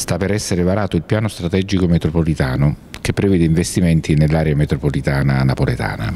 sta per essere varato il piano strategico metropolitano che prevede investimenti nell'area metropolitana napoletana.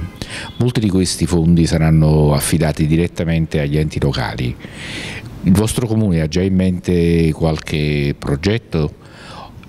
Molti di questi fondi saranno affidati direttamente agli enti locali. Il vostro comune ha già in mente qualche progetto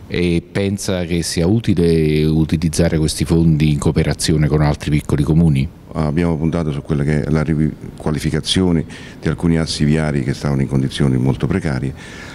e pensa che sia utile utilizzare questi fondi in cooperazione con altri piccoli comuni? Abbiamo puntato su quella che è la riqualificazione di alcuni assi viari che stavano in condizioni molto precarie,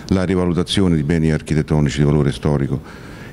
la rivalutazione di beni architettonici di valore storico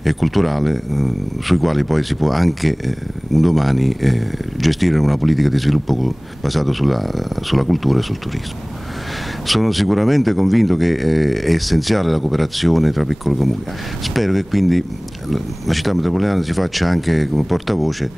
e culturale eh, sui quali poi si può anche eh, un domani eh, gestire una politica di sviluppo basata sulla, sulla cultura e sul turismo. Sono sicuramente convinto che eh, è essenziale la cooperazione tra piccoli comuni. Spero che quindi la città metropolitana si faccia anche come portavoce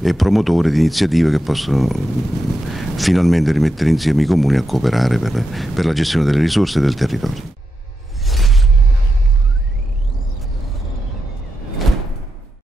e promotore di iniziative che possono finalmente rimettere insieme i comuni a cooperare per, per la gestione delle risorse del territorio.